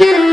Hey,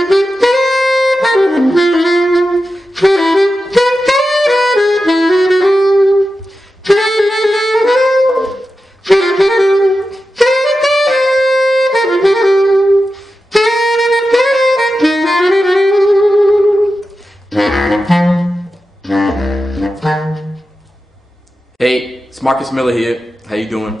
it's Marcus Miller here. How you doing?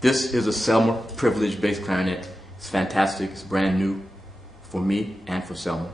This is a Selmer Privilege bass clarinet. It's fantastic. It's brand new for me and for Selmer.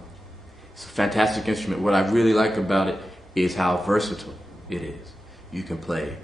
It's a fantastic instrument. What I really like about it is how versatile it is. You can play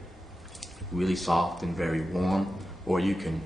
really soft and very warm, or you can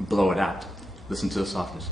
blow it out. Listen to the softness.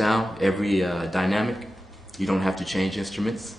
Every uh, dynamic, you don't have to change instruments,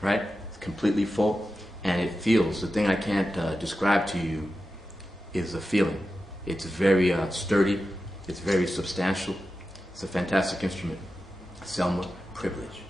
right? It's completely full, and it feels. The thing I can't uh, describe to you is the feeling. It's very uh, sturdy, it's very substantial. It's a fantastic instrument. Selmer Privilege.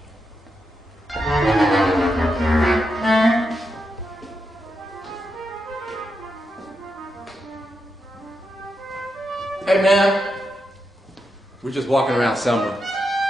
Hey man, we're just walking around somewhere,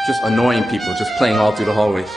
just annoying people, just playing all through the hallways.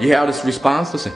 You hear how this responds? Listen.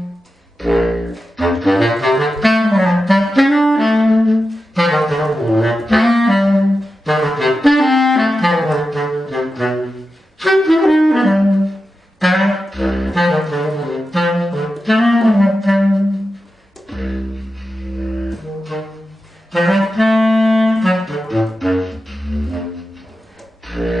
Yeah.